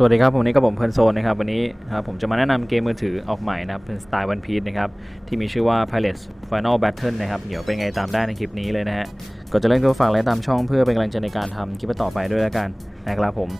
สวัสดีครับ ผมนี่กับผมเพลินโซนนะครับ วันนี้ครับผมจะมาแนะนำเกมมือถือออกใหม่นะครับ เป็นสไตล์วันพี e นะครับ ที่มีชื่อว่า Pirates Final Battle นะครับ เดี๋ยวเป็นไงตามได้ในคลิปนี้เลยนะฮะก็จะเล่นก็ฝากไลค์ตามช่องเพื่อเป็นกำลังใจในการทำคลิปต่อไปด้วยแล้วกันนะครับผม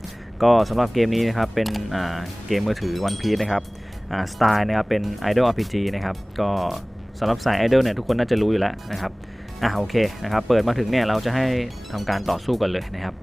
ก็สำหรับเกมนี้นะครับ เป็นเกมมือถือ One Piece นะครับสไตล์นะครับ เป็น Idol RPG นะครับ ก็สำหรับสาย Idol เนี่ยทุกคนน่าจะรู้อยู่แล้วนะครับ อะโอเคนะครับ เปิดมาถึงเนี่ยเราจะให้ทำการต่อสู้กันเลยนะครับ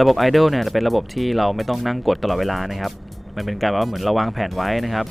ระบบ Idle เนี่ยเป็นระบบที่เราไม่ต้องนั่งกดตลอดเวลานะครับ มันเป็นการแบบว่าเหมือนเราวางแผนไว้นะครับ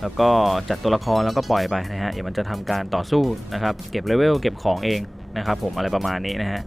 แล้วก็จัดตัวละครแล้วก็ปล่อยไปนะฮะเดี๋ยวมันจะทำการต่อสู้นะครับ เก็บเลเวลเก็บของเองนะครับ ผมอะไรประมาณนี้นะฮะ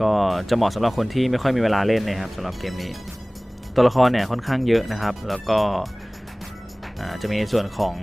ก็จะเหมาะสำหรับคนที่ไม่ค่อยมีเวลาเล่นนะครับสำหรับเกมนี้ ตัวละครเนี่ยค่อนข้างเยอะนะครับ แล้วก็จะมีส่วนของ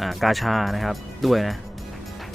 อากาชานะครับด้วยนะ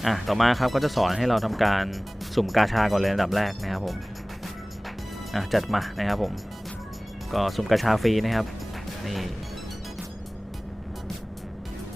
อะต่อมาครับก็จะสอนให้เราทำการสุ่มกาชาก่อนเลยอันดับแรกนะครับผม อะจัดมานะครับผม ก็สุ่มกระชาฟรีนะครับ นี่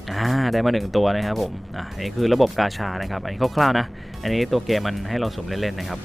อ่าได้มาหนึ่งตัวนะครับผม อะอันนี้คือระบบกาชานะครับ อันนี้คร่าวๆนะ อันนี้ตัวเกมมันให้เราสุ่มเล่นๆนะครับ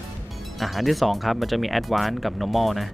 อะอันที่สองครับมันจะมี Advance กับ Normal นะ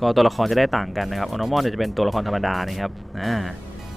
ก็ตัวละครจะได้ต่างกันนะครับ Normal เนี่ยจะเป็นตัวละครธรรมดานะครับ อ่า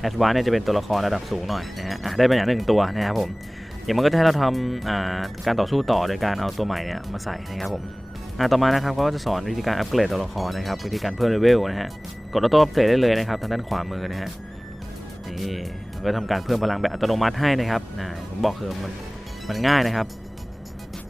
Advance เนี่ยจะเป็นตัวละครระดับสูงหน่อยนะฮะ อะได้มาอย่างหนึ่งตัวนะครับผมเดี๋ยวมันก็จะให้เราทำการต่อสู้ต่อโดยการเอาตัวใหม่เนี่ยมาใส่นะครับผม อะต่อมานะครับเขาก็จะสอนวิธีการอัปเกรดตัวละครนะครับวิธีการเพิ่มเลเวลนะฮะกดออโต้อัปเกรดได้เลยนะครับทางด้านขวามือนะฮะนี่มันก็ทำการเพิ่มพลังแบบอัตโนมัติให้นะครับนะผมบอกคือมันมันง่ายนะครับ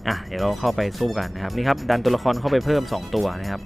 อะเดี๋ยวเราเข้าไปสู้กันนะครับนี่ครับดันตัวละครเข้าไปเพิ่ม 2 ตัวนะครับ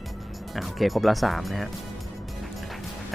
อะโอเคครบละ3นะฮะ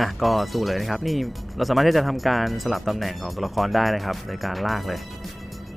อะก็สู้เลยนะครับนี่เราสามารถที่จะทำการสลับตำแหน่งของตัวละครได้นะครับโดยการลากเลย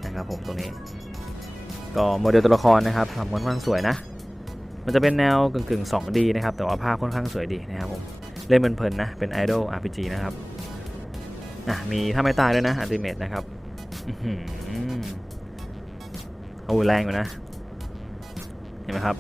นะครับผมตรงนี้ ก็โมเดลตัวละครนะครับทำค่อนข้างสวยนะ มันจะเป็นแนวกึ่งกึ่ง 2D นะครับ แต่ว่าภาพค่อนข้างสวยดีนะครับผม เล่นเพลินๆนะ เป็น Idol RPG นะครับอะมีท่าไม่ตายด้วยนะ Ultimate นะครับอือหือโอ้แรงอยู่นะ เห็นไหมครับ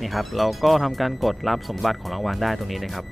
นี่ครับ เราก็ทำการกดรับสมบัติของรางวัลได้ตรงนี้นะครับ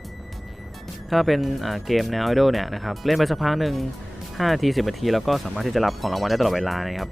ถ้าเป็นเกมแนว Idol เนี่ยนะครับ เล่นไปสักพักหนึ่ง5นาที10นาที แล้วก็สามารถที่จะรับของรางวัลได้ตลอดเวลานะครับ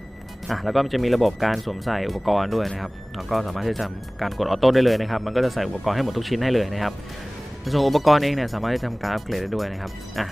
อะแล้วก็จะมีระบบการสวมใส่อุปกรณ์ด้วยนะครับแล้วก็สามารถที่จะทำการกดออโต้ได้เลยนะครับ มันก็จะใส่อุปกรณ์ให้หมดทุกชิ้นให้เลยนะครับในส่วนอุปกรณ์เองเนี่ยสามารถที่จะทำการอัปเกรดได้ด้วยนะครับอะ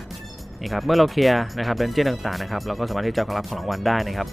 นี่ครับเมื่อเราเคลียร์นะครับเดนเจี้ยนต่างๆนะครับเราก็สามารถที่จะรับของรางวัลได้นะครับ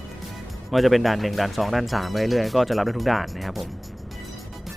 ไม่ว่าจะเป็นด่าน1ด่าน2ด่าน3ไปเรื่อยๆก็จะรับได้ทุกด่านนะครับผม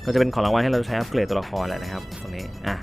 ก็จะเป็นของรางวัลให้เราใช้อัปเกรดตัวละครแหละนะครับตรงนี้อะ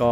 ก็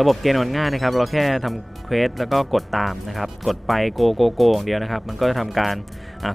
ระบบเกณฑ์มันง่ายนะครับ เราแค่ทำ เควสแล้วก็กดตามนะครับ กดไปโกโกโกอย่างเดียวนะครับ มันก็จะทำการ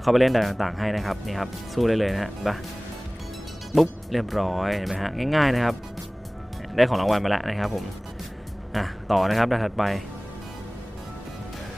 เข้าไปเล่นด่านต่างๆให้นะครับนี่ครับสู้ได้เลยนะฮะปะปุ๊บเรียบร้อยเห็นไหมฮะง่ายๆนะครับ ได้ของรางวัลมาแล้วนะครับผมอะต่อนะครับด่านถัดไป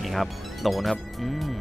นี่ครับโดนครับอืม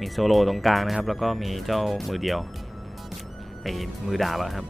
มีโซโลตรงกลางนะครับ แล้วก็มีเจ้ามือเดียวไอ้มือดาบอะครับ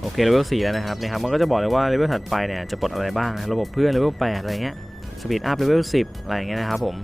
โอเคเลเวล4แล้วนะครับนี่ครับ มันก็จะบอกเลยว่าเลเวลถัดไปเนี่ยจะปลดอะไรบ้างนะระบบเพื่อนเลเวล8อะไรเงี้ย สปีดอัพเลเวล10 อะไรอย่างเงี้ยนะครับผม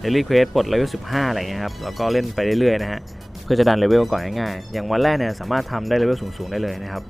เดลี่เควสปลดเลเวล15 อะไรเงี้ยครับ แล้วก็เล่นไปเรื่อยๆนะฮะ เพื่อจะดันเลเวลก่อนง่ายๆ อย่างวันแรกเนี่ยสามารถทำได้เลเวลสูงๆ ได้เลยนะครับ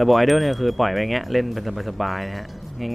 ระบบไอเดลเนี่ยคือปล่อยไปอย่างเงี้ยเล่นเป็นสบายๆนะฮะ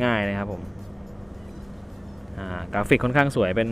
ง่ายๆนะครับผมกราฟิกค่อนข้างสวยเป็น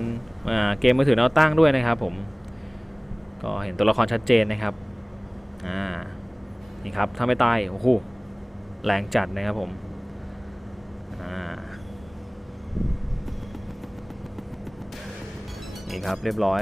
เกมมือถือแนวตั้งด้วยนะครับผม ก็เห็นตัวละครชัดเจนนะครับ อ่า นี่ครับ ถ้าไม่ตาย โอ้โห แรงจัดนะครับผม อ่า นี่ครับเรียบร้อย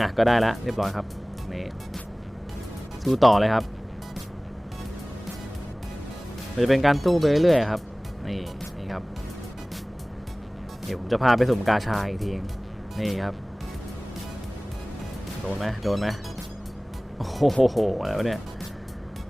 อะก็ได้แล้วเรียบร้อยครับนี่สู้ต่อเลยครับมันจะเป็นการตู้ไปเรื่อยๆครับนี่นี่ครับเดี๋ยวผมจะพาไปสุ่มกาชาอีกทีนี่ครับโดนไหมโดนไหมโอ้โหอะไรวะเนี่ย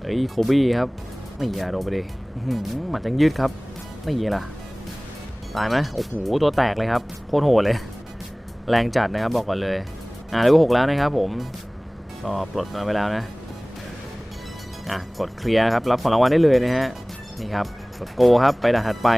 เฮ้ยโคบี้ครับนี่อย่าโดนไปดิอื้อหือหมัดจังยืดครับนี่ล่ะตายไหมโอ้โหตัวแตกเลยครับโคตรโหดเลย แรงจัดนะครับบอกก่อนเลย อ่าเลเวลหกแล้วนะครับผม ก็ปลดมาไปแล้วนะ อะกดเคลียร์ครับ รับของรางวัลได้เลยนะฮะ นี่ครับ กดโกครับ ไปด่านถัดไป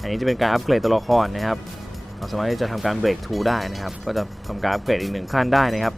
อันนี้จะเป็นการอัปเกรดตัวละครนะครับ เราสามารถที่จะทำการเบรกทูได้นะครับ ก็จะทำการอัปเกรดอีกหนึ่งขั้นได้นะครับ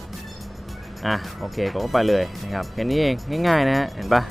อะโอเคก็ไปเลยนะครับแค่นี้เองง่ายๆนะฮะ เห็นปะ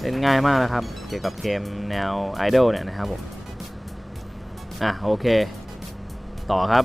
เล่นง่ายมากนะครับ เกี่ยวกับเกมแนว Idol เนี่ยนะครับผม อะโอเค ต่อครับ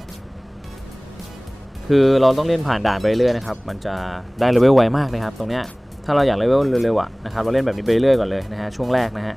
คือเราต้องเล่นผ่านด่านไปเรื่อยนะครับ มันจะได้เลเวลไวมากนะครับ ตรงเนี้ย ถ้าเราอยากเลเวลเร็วๆอะนะครับ เราเล่นแบบนี้ไปเรื่อยก่อนเลยนะฮะ ช่วงแรกนะฮะ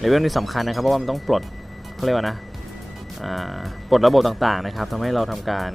เลเวลนี่สำคัญนะครับ เพราะว่ามันต้องปลดเขาเรียกว่านะปลดระบบต่างๆนะครับทำให้เราทำการ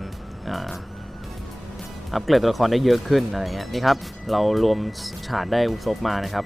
อัปเกรดตัวละครได้เยอะขึ้นอะไรเงี้ย นี่ครับ เรารวมฉากได้อุซบมานะครับ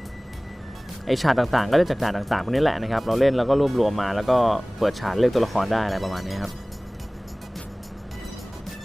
ไอฉากต่างๆ ก็ได้จากด่านต่างๆพวกนี้แหละนะครับ เราเล่นแล้วก็รวบรวมมาแล้วก็เปิดฉากเลือกตัวละครได้อะไรประมาณนี้ครับ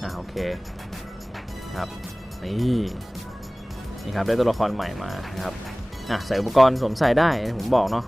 อ่าโอเคครับนี่นี่ครับได้ตัวละครใหม่มานะครับอะใส่อุปกรณ์สวมใส่ได้ผมบอกเนาะ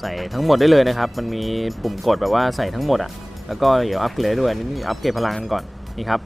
ใส่ทั้งหมดได้เลยนะครับ มันมีปุ่มกดแบบว่าใส่ทั้งหมดอะแล้วก็เดี๋ยวอัปเกรดด้วยนี่อัปเกรดพลังกันก่อนนี่ครับ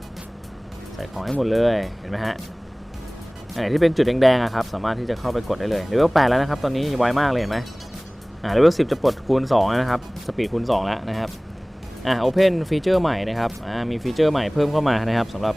ใส่ของให้หมดเลยเห็นไหมฮะอันไหนที่เป็นจุดแดงๆอะครับสามารถที่จะเข้าไปกดได้เลยเลเวล8แล้วนะครับ ตอนนี้ไวมากเลยเห็นไหมอ่าเลเวล10จะปลดคูณ2นะครับสปีดคูณ2แล้วนะครับ อ่าโอเพนฟีเจอร์ใหม่นะครับอ่ามีฟีเจอร์ใหม่เพิ่มเข้ามานะครับสำหรับ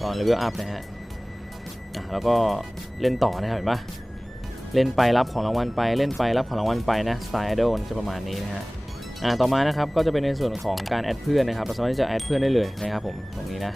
ตอนเลเวลอัพนะฮะอ่าแล้วก็เล่นต่อนะครับเห็นปะเล่นไปรับของรางวัลไปเล่นไปรับของรางวัลไปนะสไตล์ไอดอลจะประมาณนี้นะฮะอ่าต่อมานะครับก็จะเป็นในส่วนของการแอดเพื่อนนะครับเราสามารถที่จะแอดเพื่อนได้เลยนะครับผมตรงนี้นะ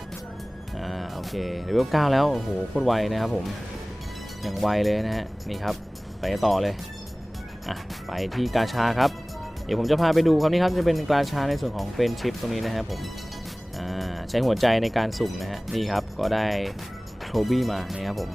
อ่าโอเคเลเวล9แล้วโอ้โหโคตรไวนะครับผมอย่างไวเลยนะฮะนี่ครับไปต่อเลยอะไปที่กาชาครับ เดี๋ยวผมจะพาไปดูครับนี่ครับจะเป็นกราชาในส่วนของเป็นชิปตรงนี้นะครับผมใช้หัวใจในการสุ่มนะฮะนี่ครับก็ได้โทบี้มานะครับผม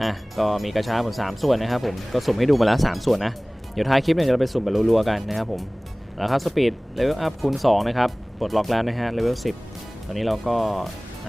อะก็มีกาชาผมสามส่วนนะครับผมก็สุ่มให้ดูมาแล้ว 3 ส่วนนะ เดี๋ยวท้ายคลิปเนี่ยจะไปสุ่มแบบรัวๆกันนะครับผมแล้วครับสปีดเลเวลอัพคูณ2นะครับปลดล็อกแล้วนะฮะเลเวล10 ตอนนี้เราก็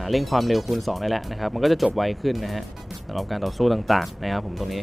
าเร่งความเร็วคูณ 2 ได้แล้วนะครับ มันก็จะจบไวขึ้นนะฮะสำหรับการต่อสู้ต่างๆนะครับผมตรงนี้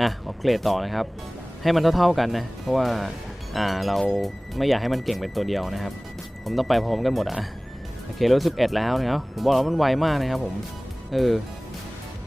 อะอัปเกรดต่อนะครับ ให้มันเท่าๆกันนะ เพราะว่า อ่าเราไม่อยากให้มันเก่งเป็นตัวเดียวนะครับ ผมต้องไปพร้อมกันหมดอะโอเคเลเวล11แล้วนะครับผมบอกแล้วมันไวมากนะครับผมเออ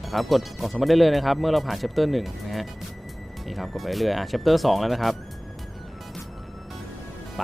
นะครับกดกล่องสมบัติได้เลยนะครับ เมื่อเราผ่าน chapter 1นะฮะนี่ครับกดไปเรื่อยอะ chapter 2แล้วนะครับไป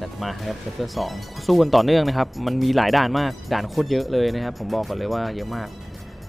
จัดมาครับเชปเตอร์สองสู้กันต่อเนื่องนะครับ มันมีหลายด่านมากด่านโคตรเยอะเลยนะครับ ผมบอกก่อนเลยว่าเยอะมาก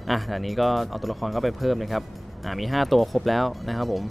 อะด่านนี้ก็เอาตัวละครเข้าไปเพิ่มนะครับอ่ามี 5 ตัวครบแล้วนะครับผม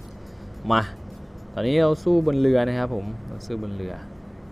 มา ตอนนี้เราสู้บนเรือนะครับผมเราสู้บนเรือ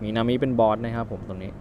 มีนามิเป็นบอสนะครับผมตรงนี้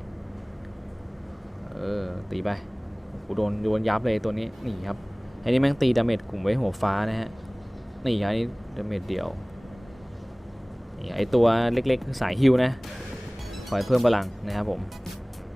เออตีไปโอ้โหโดนโดนยับเลยตัวนี้นี่ครับไอ้นี่แม่งตีดาเมจกลุ่มไว้หัวฟ้านะฮะนี่ครับอันนี้ดาเมจเดียวนี่ไอตัวเล็กๆสายฮิวนะคอยเพิ่มพลังนะครับผม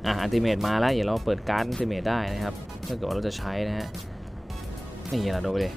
อะอันติเมตมาแล้วเดี๋ยวเราเปิดการ์ดอันติเมตได้นะครับถ้าเกิดว่าเราจะใช้นะฮะนี่เราโดนไปเลย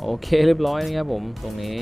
โอเคเรียบร้อยนะครับผมตรงนี้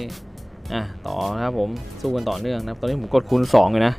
อะต่อนะครับผมสู้กันต่อเนื่องนะครับตอนนี้ผมกดคูณ2อยู่นะ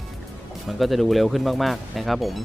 มันก็จะดูเร็วขึ้นมากๆนะครับผม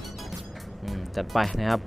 อืมจัดไปนะครับ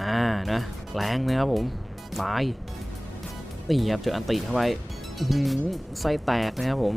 อ่านะแรงนะครับผมบายนี่ครับเจออันติเข้าไปหือไส้แตกนะครับผม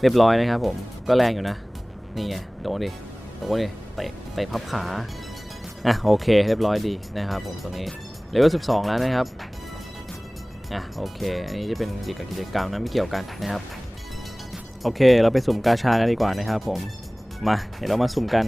เรียบร้อยนะครับผมก็แรงอยู่นะ นี่ไงโดนดิโดนดิเตะเตะพับขาอะโอเคเรียบร้อยดีนะครับผมตรงนี้เลเวล12 แล้วนะครับ อะโอเค อันนี้จะเป็นเกี่ยวกับกิจกรรมนะไม่เกี่ยวกันนะครับ โอเค เราไปสุ่มกาชากันดีกว่านะครับผม มาเดี๋ยวเรามาสุ่มกัน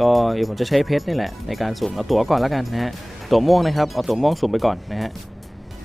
ก็เดี๋ยวผมจะใช้เพชรนี่แหละในการสุ่มเอาตั๋วก่อนแล้วกันนะฮะ ตั๋วม่วงนะครับเอาตั๋วม่วงสุ่มไปก่อนนะฮะ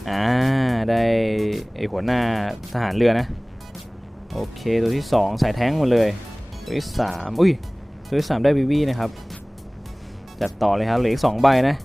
อ่าได้ไอหัวหน้าทหารเรือนะ โอเคตัวที่2ใส่แท้งหมดเลย ตัวที่ 3 อุ้ย ตัวที่ 3 ได้วิวีนะครับ จัดต่อเลยครับเหลืออีก2ใบนะ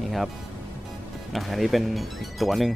นี่ครับ อะอันนี้เป็นอีกตัวหนึ่ง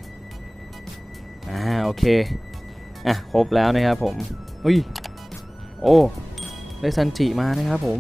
อ่าโอเคอะครบแล้วนะครับผมอุ้ยโอ้ได้ซันจิมานะครับผม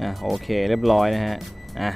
อะโอเคเรียบร้อยนะฮะอะ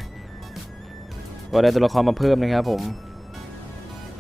ก็ได้ตัวละครมาเพิ่มนะครับผม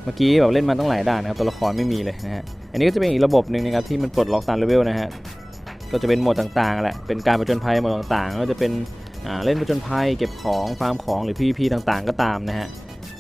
เมื่อกี้แบบเล่นมาตั้งหลายด่านนะครับตัวละครไม่มีเลยนะฮะอันนี้ก็จะเป็นอีกระบบหนึ่งนะครับที่มันปลดล็อกตามเลเวลนะฮะก็จะเป็นโหมดต่างๆแหละเป็นการประจนภัยโหมดต่างๆก็จะเป็น เล่นประจนภัยเก็บของฟาร์มของหรือ PVP ต่างๆ ก็ตามนะฮะ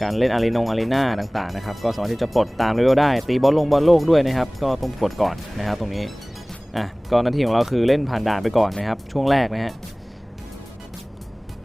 การเล่นอารีนงอารีนาต่างๆนะครับก็สามารถที่จะปลดตามเลเวลได้ตีบอลลงบอลโลกด้วยนะครับก็ต้องปลดก่อนนะครับตรงนี้อะก็หน้าที่ของเราคือเล่นผ่านด่านไปก่อนนะครับช่วงแรกนะฮะ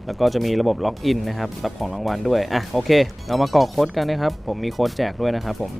แล้วก็จะมีระบบล็อกอินนะครับรับของรางวัลด้วยอะโอเค เรามากรอกโค้ดกันนะครับผมมีโค้ดแจกด้วยนะครับผม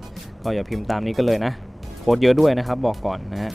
ก็อย่าพิมพ์ตามนี้กันเลยนะโค้ดเยอะด้วยนะครับบอกก่อนนะฮะ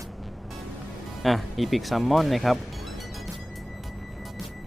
อะ Epic Summon นะครับ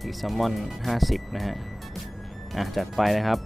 Epic Summon 50 นะฮะ อะ จัดไปนะครับ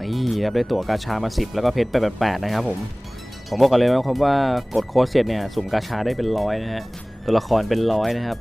นี่ครับได้ตั๋วกาชามา 10 แล้วก็เพชรไป88 นะครับผม ผมบอกกันเลยนะครับว่ากดโค้ดเสร็จเนี่ยสุ่มกาชาได้เป็นร้อยนะฮะ ตัวละครเป็นร้อยนะครับ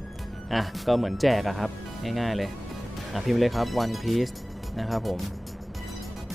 อะ ก็เหมือนแจกอะครับ ง่ายๆเลย อะ พิมพ์เลยครับ One Piece นะครับผม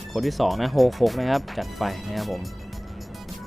โค้ดที่ 2 นะ6 6นะครับ จัดไปนะครับผม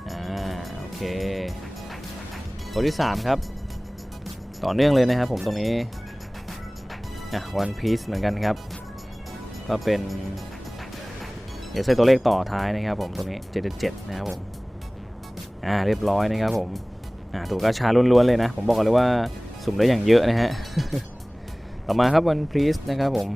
อ่า โอเคโค้ดที่ 3 ครับ ต่อเนื่องเลยนะครับผมตรงนี้ อะ One Piece เหมือนกันครับ ก็เป็น เดี๋ยวใส่ตัวเลขต่อท้ายนะครับผมตรงนี้ 77 นะครับผม อ่าเรียบร้อยนะครับผม อ่าถูกกระชาล้วนๆเลยนะ ผมบอกเลยว่าสุ่มได้อย่างเยอะนะฮะ ต่อมาครับ One Piece นะครับผม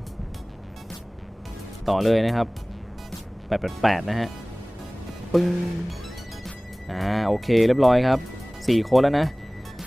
ต่อเลยนะครับ 888 นะฮะ ปึ้ง อ่าโอเคเรียบร้อยครับ 4 โค้ดแล้วนะ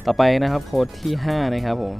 ต่อไปนะครับโค้ดที่ 5 นะครับผม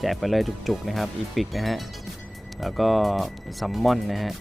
แจกไปเลยจุกๆนะครับอีพิกนะฮะแล้วก็ซัมมอนนะฮะ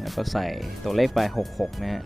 แล้วก็ใส่ตัวเลขไป 66 นะฮะ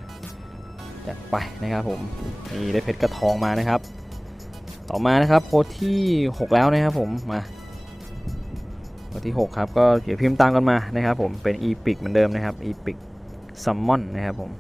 จัดไปนะครับผมนี่ได้เพชรกระทองมานะครับ ต่อมานะครับโค้ดที่ 6 แล้วนะครับผมมาโค้ดที่ 6 ครับก็เดี๋ยวพิมพ์ตามกันมานะครับผมเป็น e p i c เหมือนเดิมนะครับ e p i c summon นะครับผม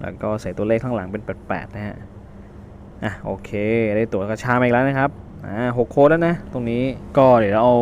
แล้วก็ใส่ตัวเลขข้างหลังเป็น 88 นะฮะอะโอเค ได้ตัวกระชามาอีกแล้วนะครับ อ่าหกโค้ดแล้วนะ ตรงนี้ก็เดี๋ยวเราเอา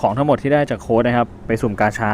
ของทั้งหมดที่ได้จากโค้ดนะครับ ไปสุ่มกาชา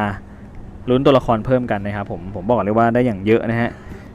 ลุ้นตัวละครเพิ่มกันนะครับผมผมบอกเลยว่าได้อย่างเยอะนะฮะ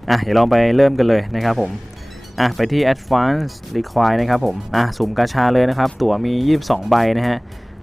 อะเดี๋ยวเราไปเริ่มกันเลยนะครับผมอะไปที่ advanced require นะครับผมอะสุ่มกาชาเลยนะครับ ตั๋วมี 22 ใบนะฮะ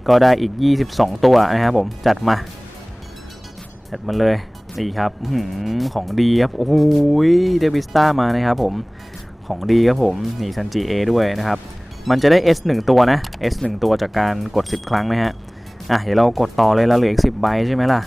ก็ได้อีก 22 ตัวนะครับผมจัดมา จัดมาเลยนี่ครับหือของดีครับโอ้โหเดวิสต้ามานะครับผมของดีครับผมนี่ซันจีเอด้วยนะครับ มันจะได้ S 1ตัวนะ S 1ตัวจากการกด 10 ครั้งนะฮะ อะเดี๋ยวเรากดต่อเลยเราเหลืออีก10ใบใช่ไหมล่ะ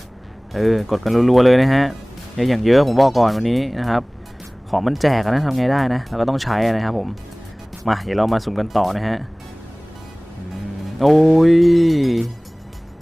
เออกดกันรัวๆเลยนะฮะเยอะอย่างเยอะผมบอกก่อนวันนี้นะครับ ของมันแจกอะนะทำไงได้นะเราก็ต้องใช้นะครับผม มาเดี๋ยวเรามาสุ่มกันต่อนะฮะอืมโอ้ย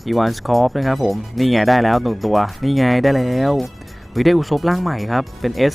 อีวานสคอปนะครับผม นี่ไงได้แล้วหนึ่งตัว นี่ไงได้แล้ววิได้อุซบร่างใหม่ครับ เป็น S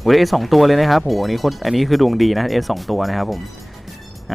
โอ้ยได้ S สองตัวเลยนะครับโหอันนี้โคตรอันนี้คือดวงดีนะ S สองตัวนะครับผม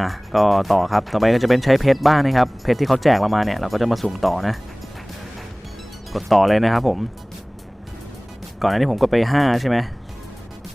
อะก็ต่อครับต่อไปก็จะเป็นใช้เพชรบ้างนะครับเพชรที่เขาแจกเรามาเนี่ยเราก็จะมาสุ่มต่อนะ กดต่อเลยนะครับผม ก่อนหน้านี้ผมกดไป 5 ใช่ไหม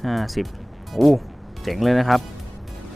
ห้าสิบโอ้เจ๋งเลยนะครับ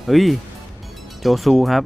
เฮ้ยโจซูครับ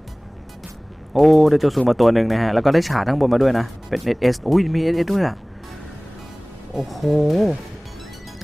โอ้ได้โจซูมาตัวหนึ่งนะฮะแล้วก็ได้ฉาดทั้งบนมาด้วยนะเป็น SS อุ้ยมี SS ด้วยอะโอ้โห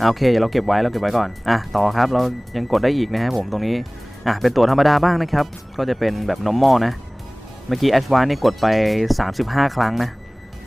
โอเคเดี๋ยวเราเก็บไว้เราเก็บไว้ก่อนอะต่อครับเรายังกดได้อีกนะฮะผมตรงนี้ อะเป็นตัวธรรมดาบ้างนะครับ ก็จะเป็นแบบ normal นะ เมื่อกี้ advance นี่กดไป 35 ครั้งนะ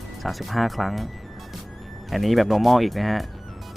35 ครั้ง อันนี้แบบ normal อีกนะฮะ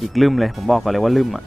อีกลืมเลย ผมบอกก่อนเลยว่าลืมอะ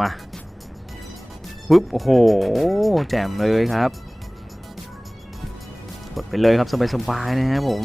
มาปึ๊บ โอ้โห แจ่มเลยครับ กดไปเลยครับสบายๆนะครับผม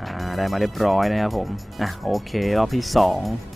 อ่าได้มาเรียบร้อยนะครับผม อะโอเค รอบที่ 2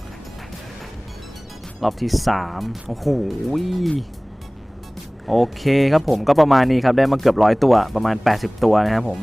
รอบที่3โอ้โหโอเคครับผมก็ประมาณนี้ครับได้มาเกือบร้อยตัวประมาณ 80 ตัวนะครับผม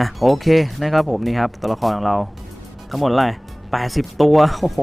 อะโอเคนะครับผมนี่ครับตัวละครของเราทั้งหมดอะไร80 ตัวโอ้โห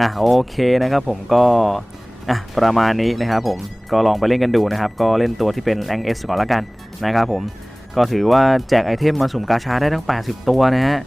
อะโอเคนะครับผมก็อะประมาณนี้นะครับผมก็ลองไปเล่นกันดูนะครับ ก็เล่นตัวที่เป็นแรงเอสก่อนละกันนะครับผมก็ถือว่าแจกไอเทมมาสุ่มกาชาได้ทั้ง 80 ตัวนะฮะ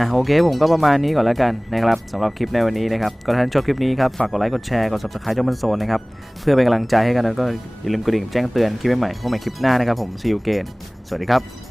อะโอเคผมก็ประมาณนี้ก่อนแล้วกันนะครับสำหรับคลิปในวันนี้นะครับก็ท่านชอบคลิปนี้ครับฝากกดไลค์กดแชร์กด subscribe จอมันโซนนะครับเพื่อเป็นกำลังใจให้กันแล้วก็อย่าลืมกดดิ่งแจ้งเตือนคลิปใหม่ๆพบใหม่คลิปหน้านะครับผมซีอูเกนสวัสดีครับ